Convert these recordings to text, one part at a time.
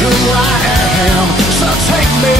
who I am. So take me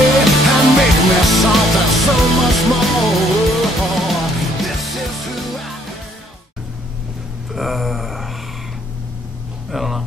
and make me something so much more. This is who I uh, I don't know.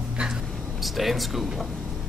Stay in school.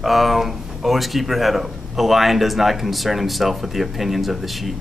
Um, always keep your head up. A lion does not concern himself with the opinions of the sheep.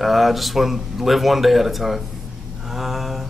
Uh, just one, live one day at a time. Uh,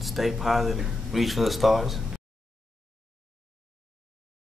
stay positive. Reach for the stars.